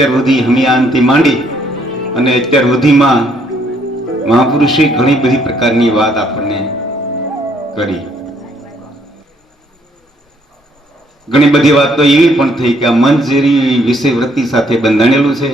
અત્યાર સુધી હમિયાનથી માંડી અને અત્યાર સુધીમાં મહાપુરુષે ઘણી બધી પ્રકારની વાત આપણને કરી. ઘણી બધી વાત તો એવી પણ થઈ કે આ મન જેવી વિષય વૃત્તિ સાથે બંધાણેલું છે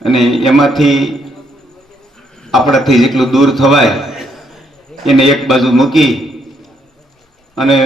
અને એમાંથી આપણાથી જેટલું દૂર થવાય એને એક બાજુ મૂકી અને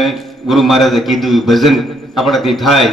ગુરુ મહારાજે કીધું, ભજન આપણાથી થાય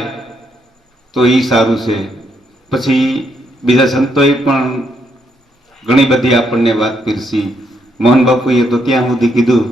તો એ સારું છે. પછી બીજા સંતોએ પણ ઘણી બધી આપણને વાત પીરસી. મોહન બાપુએ તો ત્યાં સુધી કીધું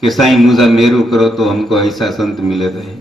કે સાંઈ મુજા મેરું કરો તો અમકો એસા સંત મિલે રહે.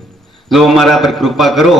જો અમારા પર કૃપા કરો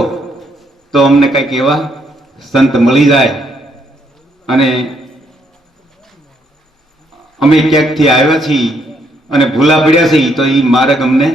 તો અમને કંઈક એવા સંત મળી જાય. અને અમે ક્યાંકથી આવ્યા છીએ અને ભૂલા પડ્યા છીએ તો એ માર્ગ અમને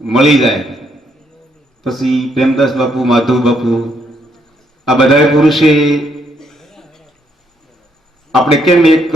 મળી જાય. પછી પ્રેમદાસ બાપુ, માધવ બાપુ આ બધા પુરુષે આપણે કેમ એક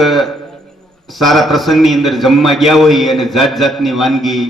સારા પ્રસંગની અંદર જમવા ગયા હોય અને જાત જાતની વાનગી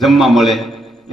જમવા મળે?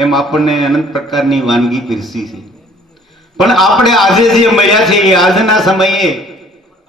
એમ આપણને અનંત પ્રકારની વાનગી પીરસી છે. પણ આપણે આજે જે મળ્યા છે એ આજના સમયે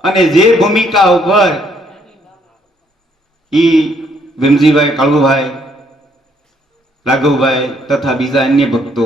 અને જે ભૂમિકા ઉપર ઈ ભીમજીભાઈ કાળુભાઈ, રાઘવભાઈ તથા બીજા અન્ય ભક્તો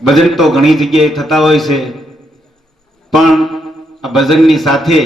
ભજન તો ઘણી જગ્યાએ થતા હોય છે. પણ આ ભજનની સાથે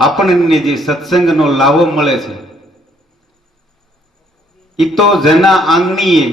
આપણને જે સત્સંગનો લાવો મળે છે એ તો જેના આંગણીએ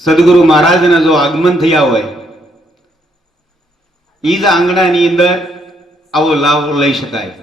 સદગુરુ મહારાજના જો આગમન થયા હોય એ જ આંગણાની અંદર આવો લાવો લઈ શકાય.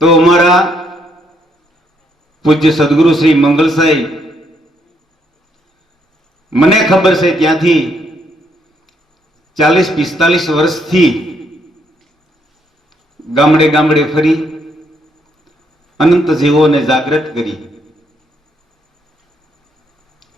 તો અમારા પૂજ્ય સદગુરુ શ્રી મંગલ સાહેબ મને ખબર છે ત્યાંથી ચાલીસ પિસ્તાલીસ વર્ષથી ગામડે ગામડે ફરી અનંત જીવોને જાગૃત કરી.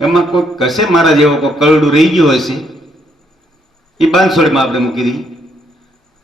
એમાં કોઈ કશે મારા જેવો કોઈ કરડું રહી ગયું હશે એ બાંધસોડીમાં આપણે મૂકી દીધી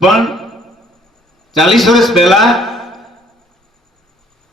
પણ ચાલીસ વર્ષ પહેલા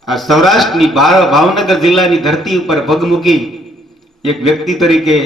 આ સૌરાષ્ટ્રની ભાવનગર જિલ્લાની ધરતી ઉપર પગ મૂકી એક વ્યક્તિ તરીકે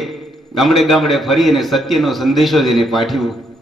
ગામડે ગામડે ફરી અને સત્યનો સંદેશો જેને પાઠવ્યો.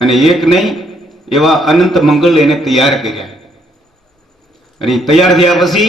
અને એક નહીં, એવા અનંત મંગલ એને તૈયાર કર્યા. અને તૈયાર થયા પછી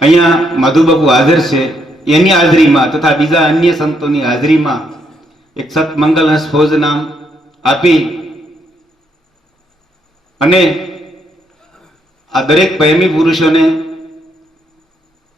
અહીંયા માધુબાબુ હાજર છે. એની હાજરીમાં તથા બીજા અન્ય સંતોની હાજરીમાં એક સતમંગલ હંસ ફોજ નામ આપી અને આ દરેક પ્રેમી પુરુષોને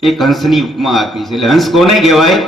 એક હંસની ઉપમા આપી છે. એટલે હંસ કોને કહેવાય?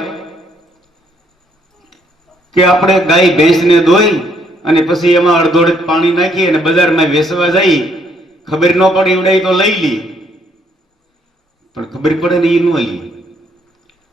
કે આપણે ગાય ભેંસને દોઈ અને પછી એમાં અડધોડ પાણી નાખી અને બજારમાં વેચવા જઈ. ખબર ન પડી ઉડાઈ તો લઈ લી. પણ ખબર પડે ને એ ન લઈ.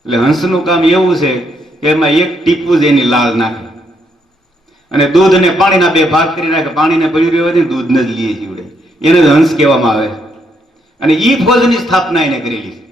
એટલે હંસનું કામ એવું છે કે એમાં એક ટીપું જ એની લાળ નાખે. અને દૂધ અને પાણીના બે ભાગ કરી નાખે. પાણીને પડ્યું રહ્યું હોય દૂધને દૂધ જ લઈએ જીવડે એને હંસ કહેવામાં આવે. અને ઈ ફોજની સ્થાપના એને કરેલી છે.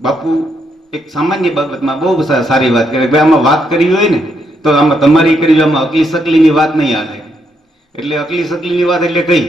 બાપુ એક સામાન્ય બાબતમાં બહુ સારી વાત કરે ભાઈ આમાં વાત કરવી હોય ને તો આમાં તમારી કરવી હોય, આમાં અકલી સકલીની વાત નહીં આવે એટલે અકલી સકલીની વાત એટલે કઈ?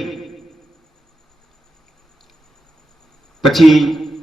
પછી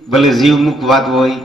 ભલે જીવમુખ વાત હોય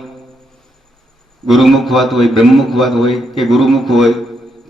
ગુરુમુખ વાત હોય બ્રહ્મમુખ વાત હોય કે ગુરુમુખ હોય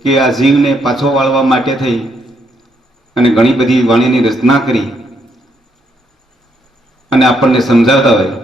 કે આ જીવને પાછો વાળવા માટે થઈ અને ઘણી બધી વાણીની રચના કરી અને આપણને સમજાવતા હોય.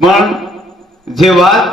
પણ જે વાત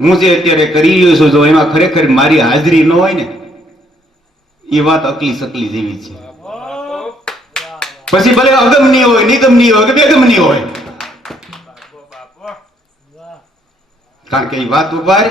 હું જે અત્યારે કરી રહ્યો છું, જો એમાં ખરેખર મારી હાજરી ન હોય ને, એ વાત અકલી સકલી જેવી છે. પછી ભલે અગમની હોય, નિગમની હોય કે બેગમની હોય. કારણ કે એ વાત ઉપર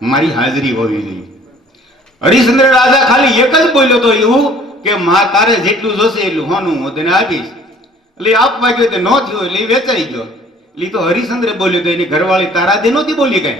મારી હાજરી હોવી જોઈએ. હરિશ્ચંદ્ર રાજા ખાલી એક જ બોલ્યો તો એવું કે માં, તારે જેટલું જોશે એટલું હોનું હું તને આપીશ. એટલે આપવા ગયો તે ન થયો, એટલે વેચાઈ ગયો. ઈ તો હરિચંદ્ર બોલ્યો તો એની ઘરવાળી તારા દે નહોતી બોલી કઈ?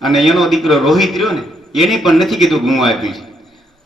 અને એનો દીકરો રોહિત રહ્યો ને, એને પણ નથી કીધું હું આપ્યું છે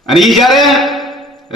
અને એ જ્યારે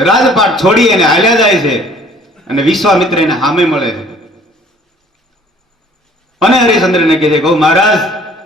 રાજપાટ છોડી અને હાલ્યા જાય છે, અને વિશ્વામિત્ર એને સામે મળે છે. અને હરિશ્ચંદ્રને કહે છે કહું મહારાજ,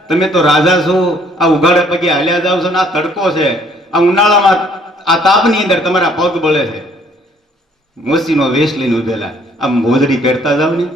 તમે તો રાજા છો, આ ઉઘાડે પગે હાલ્યા જાવ છો ને, આ તડકો છે. આ ઉનાળામાં આ તાપની અંદર તમારા પગ બળે છે. મોસીનો વેશ લઈને ઉભેલા. આમ મોજડી પહેરતા જાવ ને?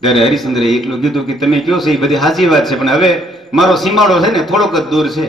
ત્યારે હરિશ્ચંદ્રે એટલું કીધું કે તમે કયો છો? એ બધી સાચી વાત છે, પણ હવે મારો સીમાડો છે ને થોડોક જ દૂર છે.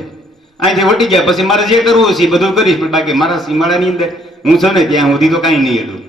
અહીંથી વટી ગયા પછી મારે જે કરવું છે એ બધું કરીશ, પણ બાકી મારા સીમાડાની અંદર હું છું ને ત્યાં સુધી તો કાંઈ નહીં એટલું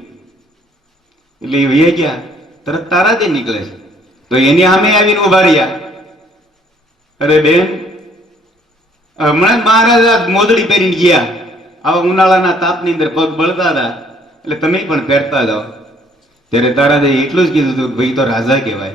એટલે એ વહી ગયા. તરત તારા જ નીકળે છે. તો એની સામે આવીને ઊભા રહ્યા. અરે બેન, હમણાં મહારાજ મોદડી પહેરીને ગયા. આવા ઉનાળાના તાપની અંદર પગ બળતા હતા. એટલે તમે પણ પહેરતા જાઓ. ત્યારે તારાદે એટલું જ કીધું હતું ભાઈ તો રાજા કહેવાય.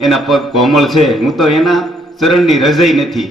એના પગ કોમળ છે. હું તો એના ચરણની રજાઈ નથી.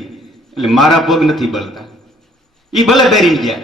એટલે મારા પગ નથી બળતા. એ ભલે પહેરીને ગયા.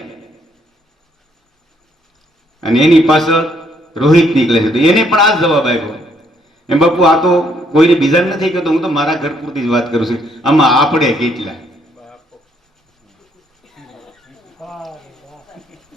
અને એની પાછળ રોહિત નીકળે છે. એને પણ આ જ જવાબ આપ્યો. એમ બાપુ, આ તો કોઈને બીજાને નથી કહેતો. હું તો મારા ઘર પૂરતી જ વાત કરું છું. આમાં આપણે કેટલા?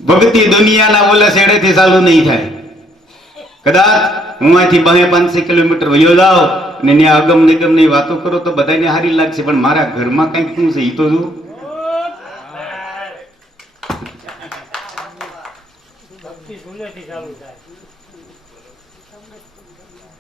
ભક્તિ દુનિયાના ઓલા શેડેથી ચાલુ નહીં થાય. કદાચ હું અહીંથી બહે પાંચસો કિલોમીટર વયો જાઉં અને ત્યાં અગમ નિગમની વાતો કરો તો બધાને સારી લાગશે પણ મારા ઘરમાં કંઈક શું છે એ તો જુઓ. ભક્તિ થાય.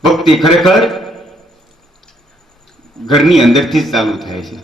ભક્તિ ખરેખર ઘરની અંદરથી જ ચાલુ થાય છે.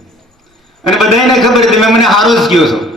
અને બધાને ખબર તમે મને હારો જ કયો છો.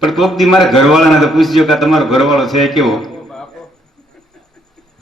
પણ કોક દી મારા ઘરવાળાને તો પૂછજો કે તમારો ઘરવાળો છે કેવો?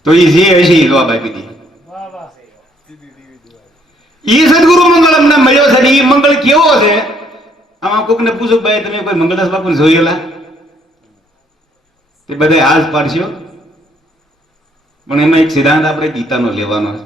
તો એ જે હશે એ જવાબ આપી દે. એ સદગુરુ મંગળ અમને મળ્યો છે ને ઈ મંગળ કેવો છે? આમાં કોકને પૂછો ભાઈ, તમે કોઈ મંગળદાસ બાપુ જોયેલા? તે બધા હાથ પાડશો. પણ એમાં એક સિદ્ધાંત આપણે ગીતાનો લેવાનો છે.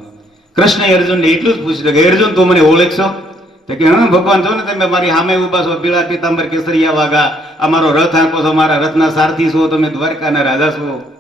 કૃષ્ણ અર્જુનને એટલું જ પૂછ્યું કે અર્જુન તું મને ઓળખશો? તો કે હા ભગવાન છો ને તમે મારી સામે ઊભા છો, પીળા પીતાંબર, કેસરિયા વાગા અમારો રથ આંકો છો, મારા રથના સારથી છો, તમે દ્વારકાના રાજા છો.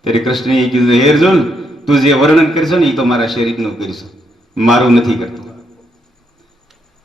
ત્યારે કૃષ્ણએ કીધું, હે અર્જુન, તું જે વર્ણન કરશો ને, એ તો મારા શરીરનું કરશો. મારું નથી કરતું.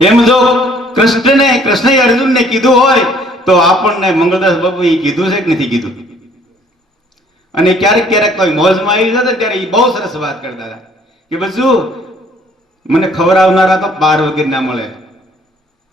એમ જો કૃષ્ણને, કૃષ્ણએ અર્જુનને કીધું હોય, તો આપણને મંગળદાસ બાબુ એ કીધું છે કે નથી કીધું? અને ક્યારેક ક્યારેક કોઈ મોજમાં આવી જતા ત્યારે એ બહુ સરસ વાત કરતા હતા. કે બધું મને ખવડાવનારા તો પાર વગર ના મળે.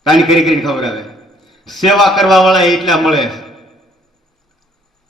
તાણી કરી કરીને ખવડાવે. સેવા કરવા વાળા એટલા મળે.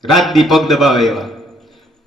રાત દી પગ દબાવે એવા.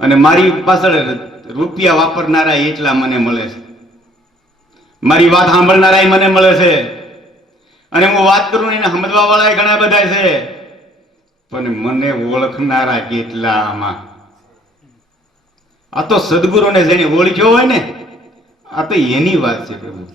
અને મારી પાછળ રૂપિયા વાપરનારા એટલા મને મળે છે. મારી વાત સાંભળનારા મને મળે છે. અને હું વાત કરું એને સમજવા વાળા ઘણા બધા છે. પણ મને ઓળખનારા કેટલા આમાં આ તો સદગુરુને જેને ઓળખ્યો હોય ને આ તો એની વાત છે પ્રભુ.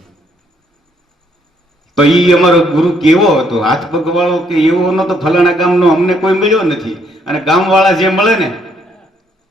તો એ અમારો ગુરુ કેવો હતો? હાથ પગ વાળો કે એવો નતો ફલાણા ગામનો અમને કોઈ મળ્યો નથી. અને ગામવાળા જે મળે ને,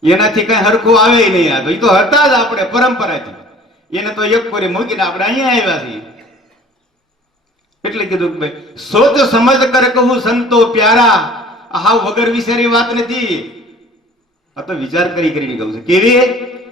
એનાથી કઈ હરખું આવે નહીં આ તો. એ તો હતા જ આપણે પરંપરાથી. એને તો એક કોરી મૂકીને આપણે અહીંયા આવ્યા છીએ. એટલે કીધું ભાઈ, સોચ સમજ કર કહું સંતો પ્યારા. હાવ વગર વિશેની વાત નથી. આ તો વિચાર કરી કરીને કહું છું. કેવી?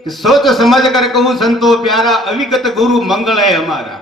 સોચ સમાજ કર કહું, સંતો, પ્યારા, અવિગત ગુરુ મંગળ હે અમારા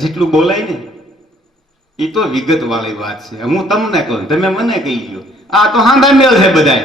જેટલું બોલાય ને એ તો વિગત વાળી વાત છે. હું તમને કહું, તમે મને કહી ગયો આ તો હાંધા મેળ છે બધાય.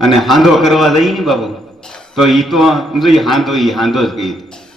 અને હાંધો કરવા જઈ ને બાબુ, તો એ તો ઈ હાંધો એ હાંધો જ કહી.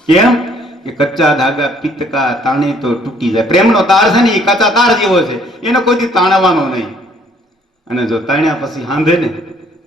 કેમ? કે કચ્ચા ધાગા પિત્તકા તાણે તો તૂટી જાય. પ્રેમનો તાર છે ને એ કચ્ચા તાર જેવો છે. એનો કોઈથી તાણવાનો નહીં. અને જો તાણ્યા પછી હાંધે ને,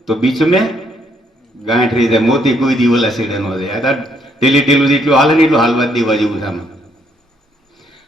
તો બીચ મેં ગાંઠ રહી જાય મોતી કોઈ દી ઓલા સીડે નો જાય. આ ઢીલી ઢીલું જેટલું હાલે એટલું હાલવા દેવા જેવું છે આમાં.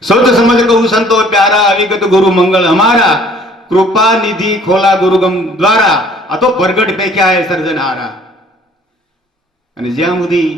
સૌત સમજ કહું, સંતો પ્યારા અવિગત ગુરુ મંગળ, અમારા કૃપા નિધિ ખોલા ગુરુગમ દ્વારા, આ તો પ્રગટ પેખ્યા હે સર્જનહારા અને જ્યાં સુધી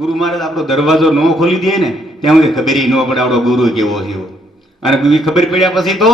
ગુરુ મહારાજ આપણો દરવાજો ન ખોલી દે ને, ત્યાં સુધી ખબર ન પડે આપણો ગુરુ કેવો છે અને ખબર પડ્યા પછી તો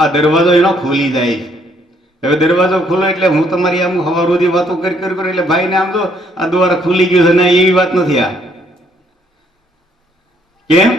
આ દરવાજો એનો ખોલી જાય. હવે દરવાજો ખુલ્લો એટલે હું તમારી આમ હવા રોજી વાતો કરી કરી એટલે ભાઈને આમ તો આ દ્વાર ખુલી ગયું છે ને એવી વાત નથી આ. કેમ?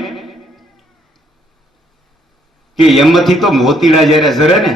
કે એમાંથી તો મોતીડા જયારે ઝરે ને,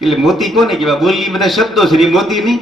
એટલે મોતી કોને કહેવાય? બોલી બધા શબ્દો છે મોતી ની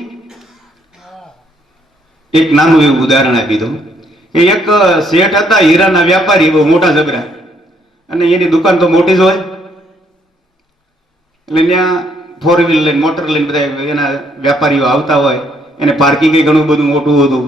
એક નાનું એવું ઉદાહરણ આપી દઉં. એ એક શેઠ હતા, હીરાના વ્યાપારી, બહુ મોટા જબરા અને એની દુકાન તો મોટી જ હોય. એટલે ત્યાં ફોર વ્હીલ લઈને મોટર લઈને બધા એના વેપારીઓ આવતા હોય, એને પાર્કિંગ ઘણું બધું મોટું હતું.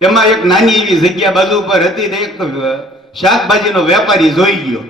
એમાં એક નાની એવી જગ્યા બાજુ ઉપર હતી એક શાકભાજીનો વેપારી જોઈ ગયો.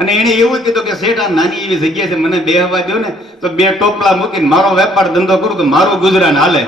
અને એને એવું કીધું કે, શેઠ, આ નાની એવી જગ્યા છે, મને બેહવા દો ને, તો બે ટોપલા મૂકીને મારો વેપાર ધંધો કરું, તો મારું ગુજરાન હાલે.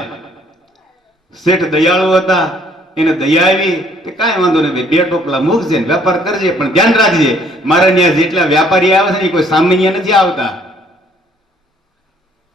શેઠ દયાળુ હતા. એને દયા આવી કે કાંઈ વાંધો નહીં બે ટોપલા મૂકજે ને વેપાર કરજે, પણ ધ્યાન રાખજે. મારા ત્યાં જેટલા વ્યાપારી આવે છે ને એ કોઈ સામાન્ય નથી આવતા.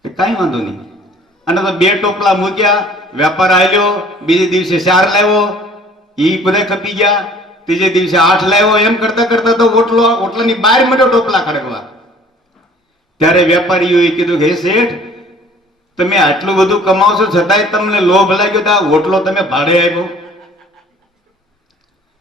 તે કાંઈ વાંધો નહીં. અને તો બે ટોપલા મૂક્યા, વેપાર આવ્યો બીજે દિવસે ચાર લાવ્યો એ બધા ખપી ગયા. ત્રીજે દિવસે આઠ લાવ્યો, એમ કરતા કરતા તો ઓટલો, ઓટલાની બહાર મળ્યો ટોપલા ખડકવા. ત્યારે વેપારીઓએ કીધું કે શેઠ, તમે આટલું બધું કમાવશો, છતાંય તમને લોભ લાગ્યો તો આ ઓટલો તમે ભાડે આપ્યો.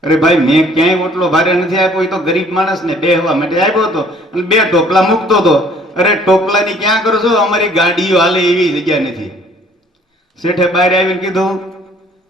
અરે ભાઈ, મેં ક્યાંય ઓટલો ભારે નથી આપ્યો, એ તો ગરીબ માણસને બેહવા માટે આપ્યો હતો. અને બે ટોપલા મૂકતો હતો. અરે ટોપલાની ક્યાં કરો છો? અમારી ગાડીઓ હાલે એવી જગ્યા નથી. શેઠે બહાર આવીને કીધું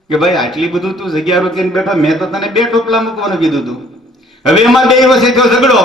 કે ભાઈ, આટલી બધું તું જગ્યા રોકીને બેઠો, મેં તો તને બે ટોપલા મૂકવાનું કીધું તું. હવે એમાં બે વસે થયો ઝઘડો.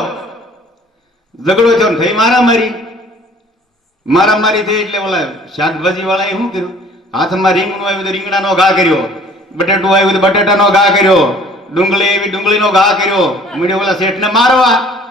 ઝઘડો થયો થઈ મારામારી. મારામારી થઈ એટલે ઓલા શાકભાજી વાળાએ શું કર્યું? હાથમાં રીંગણું આવ્યું તો રીંગણાનો ઘા કર્યો. બટેટું આવ્યું તો બટેટાનો ઘા કર્યો. ડુંગળી આવી ડુંગળીનો ઘા કર્યો. મળ્યો ઓલા શેઠને મારવા.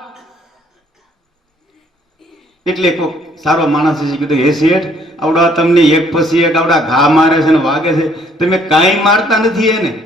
એટલે કોક સારો માણસ છે, કીધું, હે શેઠ, આવડા તમને એક પછી એક આવડા ઘા મારે છે ને વાગે છે. તમે કાંઈ મારતા નથી એને.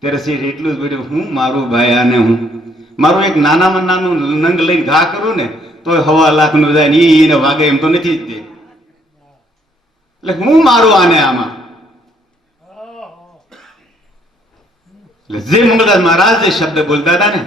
ત્યારે શેઠ એટલું જ બોલ્યું, હું મારું ભાઈ આને હું. મારું એક નાનામાં નાનું નંગ લઈને ઘા કરું ને તો હવા લાખનું જાય ને એને વાગે એમ તો નથી જ એટલે હું મારું આને આમાં? એટલે જે મંગળદાસ મહારાજ જે શબ્દ બોલતા હતા ને,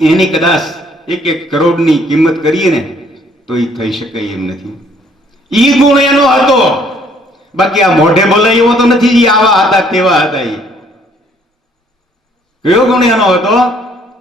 એની કદાચ એક એક કરોડની કિંમત કરીએ ને, તો એ થઈ શકે એમ નથી. ઈ ગુણ એનો હતો. બાકી આ મોઢે બોલાય એવો તો નથી આવા હતા તેવા હતા એ કયો ગુણ એનો હતો?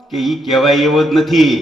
કે ઈ કહેવાય એવો જ નથી.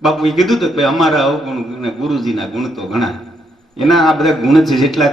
બાપુએ કીધું તો અમારા અવગુણ ગુરુજીના ગુણ તો ઘણા. એના આ બધા ગુણ છે, જેટલા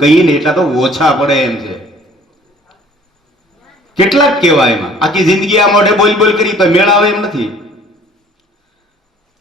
કહીએ ને એટલા તો ઓછા પડે એમ છે. કેટલાક કહેવાય એમાં. આખી જિંદગી આ મોઢે બોલ બોલ કરી તો મેળ આવે એમ નથી.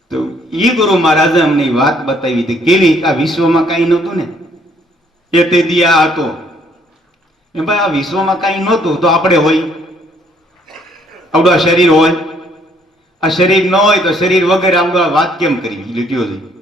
તો એ ગુરુ મહારાજે અમને વાત બતાવી હતી. કેવી? આ વિશ્વમાં કાંઈ નહોતું ને. એ તે દિયા હતો. એ ભાઈ, આ વિશ્વમાં કાંઈ નહોતું તો આપણે હોય. આવડું આ શરીર હોય. આ શરીર ન હોય તો શરીર વગર, આવડું આ વાત કેમ કરી? લીટીઓ જોઈ.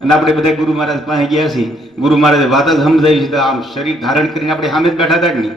અને આપણે બધા ગુરુ મહારાજ પાસે ગયા છીએ. ગુરુ મહારાજ વાત જ સમજાવી છે આમ શરીર ધારણ કરીને આપણે સામે જ બેઠા હતા નહીં?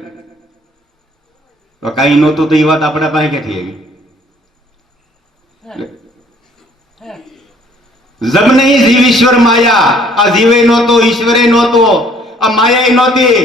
તો કાંઈ નહોતું તો એ વાત આપણા પાસે ક્યાંથી આવી. જબ નહીં જીવ ઈશ્વર માયા. આ જીવે નહોતો, ઈશ્વરે નહોતો, આ માયા નહોતી.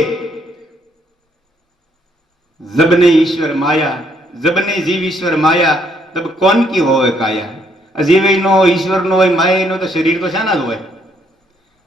જબ નહીં ઈશ્વર માયા જબ નહીં જીવ ઈશ્વર માયા. તબ કોણ કી હોય કાયા? આ જીવે નો ઈશ્વર નો હોય માયા નો તો શરીર તો શાના જ હોય.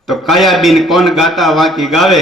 તો કયા બિન કોણ ગાતા, વાંકી ગાવે?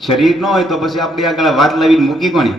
શરીર ન હોય તો પછી આપણે આગળ વાત લાવીને મૂકી કોની?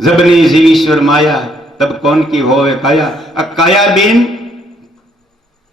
જબની જીવ ઈશ્વર માયા, તબ કોન કી હોવે કાયા? આ કાયા બિન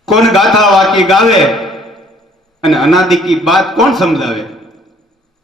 કોણ ગાથા વાકી ગાવે? અને અનાદિ કી બાત કોણ સમજાવે?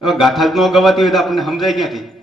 ગાથા જ ન ગવાતી હોય તો આપણને સમજાય ક્યાંથી?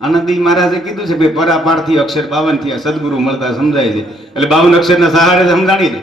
આનંદી મહારાજે કીધું છે, ભાઈ પરા પારથી અક્ષર બાવનથી સદગુરુ મળતા સમજાય છે. એટલે બાવન અક્ષરના સહારે સમજાણી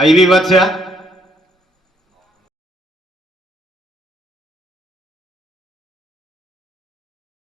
આ એવી વાત છે આ?